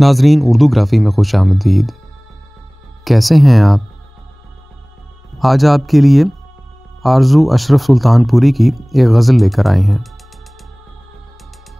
नाजरीन, उर्दू ग्राफी में खुश आमदीद। कैसे हैं आप? आज आपके लिए आरज़ू अशरफ सुल्तानपुरी की एक गज़ल लेकर आए हैं।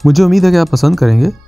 मुझे उम्मीद है कि आप पसंद करेंगे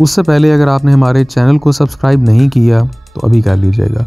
उससे पहले अगर आपने हमारे चैनल को सब्सक्राइब नहीं किया तो अभी कर लीजिएगा।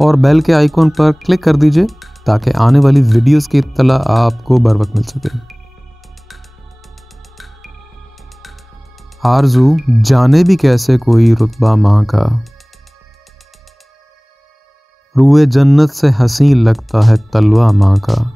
और बेल के आइकॉन पर क्लिक कर दीजिए, ताकि आने वाली वीडियोस की इतला आपको बर वक्त मिल सके। आरज़ू, जाने भी कैसे कोई रुतबा माँ का? रूए जन्नत से हसी लगता है तलवा माँ का।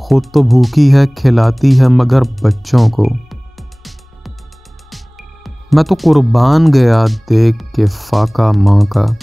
खुद तो भूखी है, खिलाती है मगर बच्चों को। मैं तो कुर्बान गया देख के फाका माँ का।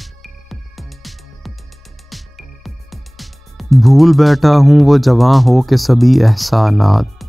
भूल बैठा हूँ वो जवां हो के सभी एहसानात।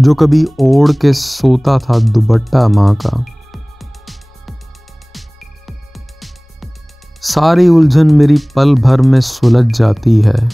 जो कभी ओढ़ के सोता था दुबट्टा माँ का। सारी उलझन मेरी पल भर में सुलझ जाती है।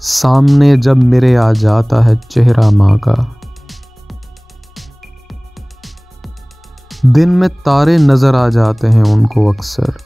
सामने जब मेरे आ जाता है चेहरा माँ का। दिन में तारे नज़र आ जाते हैं उनको अक्सर।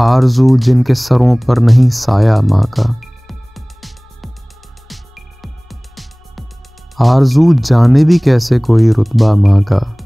आरज़ू जिनके सरों पर नहीं साया माँ का। आरज़ू जाने भी कैसे कोई रुतबा माँ का।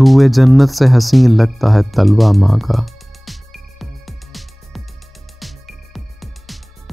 रूए जन्नत से हसीन लगता है तलवा माँ का।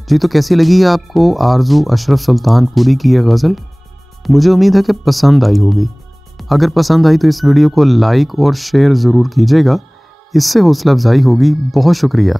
जी तो कैसी लगी आपको आरज़ू अशरफ सुल्तानपुरी की यह गज़ल? मुझे उम्मीद है कि पसंद आई होगी। अगर पसंद आई तो इस वीडियो को लाइक और शेयर ज़रूर कीजिएगा। इससे हौसला अफजाई होगी। बहुत शुक्रिया।